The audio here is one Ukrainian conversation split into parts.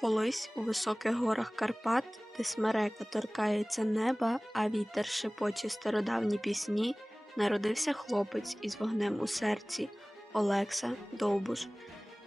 Колись у високих горах Карпат, де смерека торкається неба, а вітер шепоче стародавні пісні, народився хлопець із вогнем у серці Олекса Довбуш.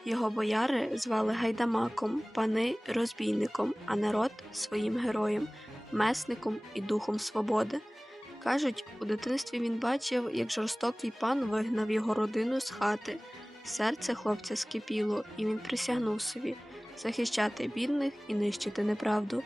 Його бояри звали Гайдамаком, пани розбійником, а народ своїм героєм, месником і духом свободи. Кажуть, у дитинстві він бачив, як жорстокий пан вигнав його родину з хати. Серце хлопця скипіло, і він присягнув собі захищати бідних і нищити неправду.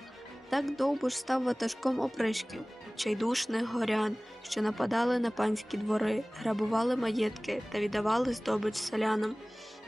Так Довбуш став ватажком опришків, чайдушних горян, що нападали на панські двори, грабували маєтки та віддавали здобич селянам.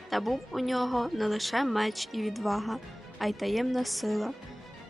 Та був у нього не лише меч і відвага, а й таємна сила.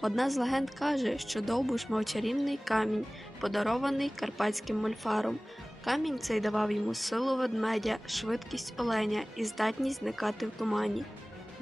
Одна з легенд каже, що Довбуш мав чарівний камінь, подарований карпатським мольфаром. Камінь цей давав йому силу ведмедя, швидкість оленя і здатність зникати в тумані.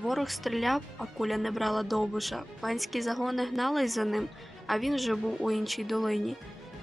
Ворог стріляв, а куля не брала довбуша. Панські загони гнались за ним, а він вже був у іншій долині.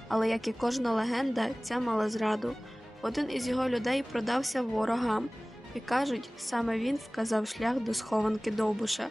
Але як і кожна легенда, ця мала зраду. Один із його людей продався ворогам, і кажуть, саме він вказав шлях до схованки Довбуша.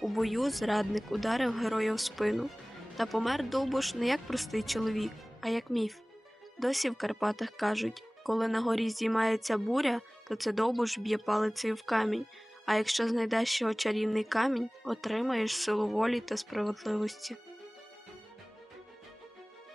У бою зрадник ударив героя в спину. Та помер Довбуш не як простий чоловік, а як міф. Досі в Карпатах кажуть, коли на горі здіймається буря, то це Довбуш б'є палицею в камінь. А якщо знайдеш його чарівний камінь, отримаєш силу волі та справедливості.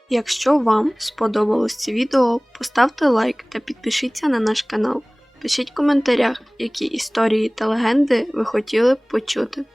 Якщо вам сподобалось це відео, поставте лайк та підпишіться на наш канал. Пишіть в коментарях, які історії та легенди ви хотіли б почути.